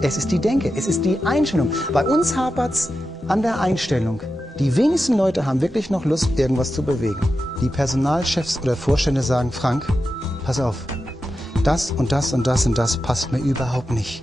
Es ist die Denke, es ist die Einstellung. Bei uns hapert es an der Einstellung. Die wenigsten Leute haben wirklich noch Lust, irgendwas zu bewegen. Die Personalchefs oder Vorstände sagen, Frank, pass auf, das und das und das und das passt mir überhaupt nicht.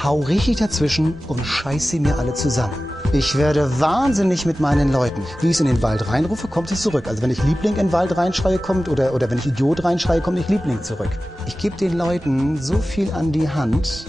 Hau richtig dazwischen und scheiß sie mir alle zusammen. Ich werde wahnsinnig mit meinen Leuten. Wie ich es in den Wald reinrufe, kommt es zurück. Also wenn ich Liebling in den Wald reinschreie, kommt, oder, oder wenn ich Idiot reinschreie, kommt nicht Liebling zurück. Ich gebe den Leuten so viel an die Hand,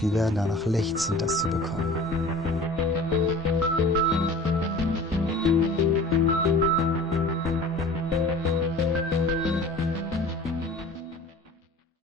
die werden danach lechzen, das zu bekommen.